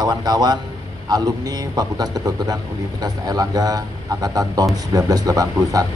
kawan-kawan alumni Fakultas Kedokteran Universitas Airlangga angkatan tahun 1981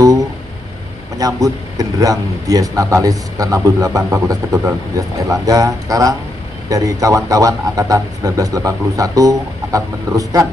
menyambut genderang Dies Natalis ke-68 Fakultas Kedokteran Universitas Airlangga. Sekarang dari kawan-kawan angkatan 1981 akan meneruskan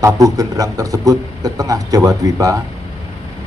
tabuh genderang tersebut ke tengah Jawa Dwipa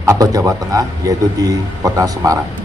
atau Jawa Tengah yaitu di kota Semarang.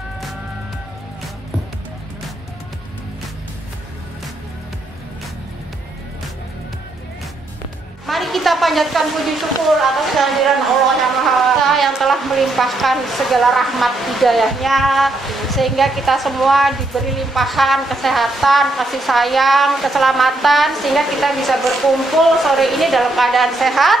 Mari kita panjatkan puji syukur atas kehadiran Allah yang Maha Esa yang telah melimpahkan segala rahmat hidayahnya sehingga kita semua diberi limpahan kesehatan, kasih sayang, keselamatan sehingga kita bisa berkumpul sore ini dalam keadaan sehat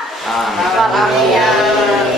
walafiat.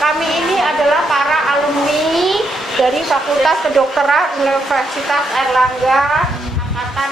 Kami ini adalah para alumni dari Fakultas Kedokteran Universitas Erlangga angkatan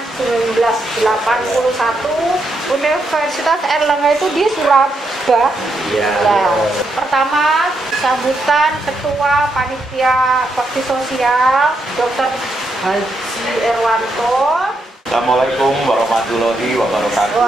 1981 Universitas Erlangga itu di Surabaya. Nah, pertama sambutan Ketua Panitia Bakti Sosial Dr. Haji Erwanto. Assalamualaikum warahmatullahi wabarakatuh.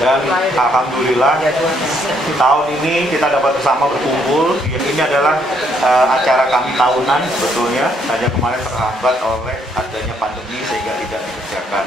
Dan alhamdulillah tahun ini kita dapat bersama berkumpul. Ini adalah eh, acara kami tahunan sebetulnya. Hanya kemarin terhambat oleh adanya pandemi sehingga tidak dikerjakan.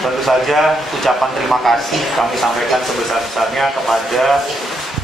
Tentu saja ucapan terima kasih kami sampaikan sebesar-besarnya kepada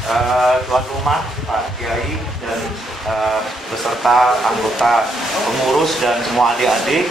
eh, tuan rumah Pak Kiai dan eh, beserta anggota pengurus dan semua adik-adik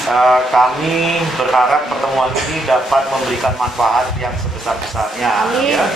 Eh, kami berharap pertemuan ini dapat memberikan manfaat yang sebesar-besarnya ya.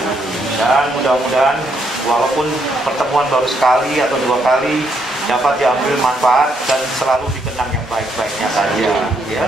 dan mudah-mudahan walaupun pertemuan baru sekali atau dua kali dapat diambil manfaat dan selalu dikenang yang baik-baiknya saja ya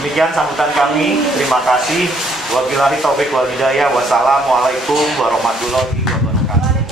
demikian sambutan kami terima kasih wabillahi taufik wal hidayah wassalamualaikum warahmatullahi wabarakatuh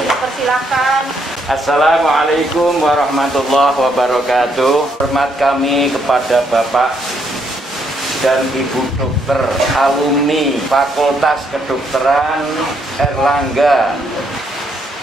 Persilakan. Assalamualaikum warahmatullahi wabarakatuh. Hormat kami kepada Bapak dan Ibu dokter alumni Fakultas Kedokteran Erlangga.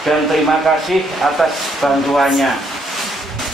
Dan terima kasih atas bantuannya.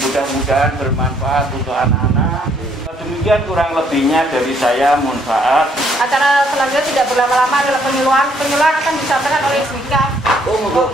Mudah-mudahan bermanfaat untuk anak-anak. Demikian kurang lebihnya dari saya, mohon maaf. Acara selanjutnya tidak berlama-lama adalah penyuluhan. Penyuluhan akan disampaikan oleh Ibu Ika. Oh, monggo.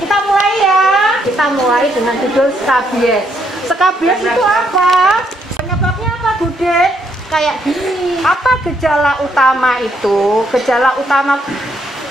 Kita mulai ya. Kita mulai dengan judul skabies. Skabies itu apa? Penyebabnya apa, Bude? Kayak gini. Apa gejala utama itu? Gejala utama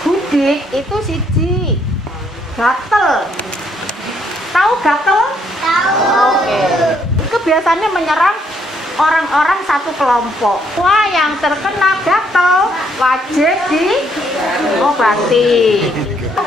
gudik itu siji gatel. Tahu gatel? Tahu. Oke. Itu biasanya menyerang orang-orang satu kelompok. Wah, yang terkena gatel wajib diobati.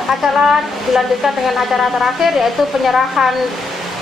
Acara dilanjutkan dengan acara terakhir yaitu penyerahan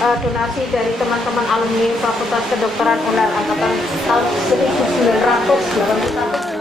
eh, donasi dari teman-teman alumni Fakultas Kedokteran UNER angkatan tahun 1981.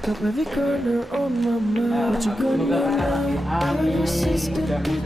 Pick up every corner on my mind. What you gonna do now? Every sister, you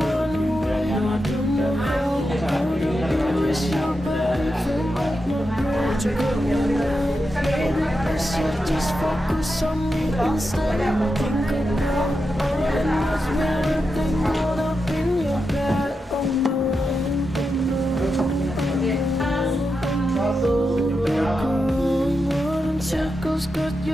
wanna move, I don't know how. I miss your body, feel like my girl. What you gonna do now? Maybe I should just focus on me instead think about all the nights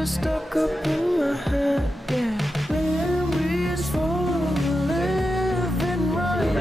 you stuck up in my head. Yeah, memories for living right.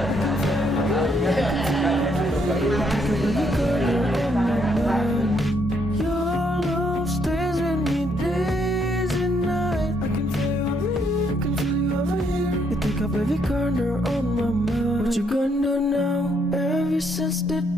Your love stays with me days and nights. I can feel you over here, I can feel you over here. You think of every corner on my mind. What you gonna do now? Ever since the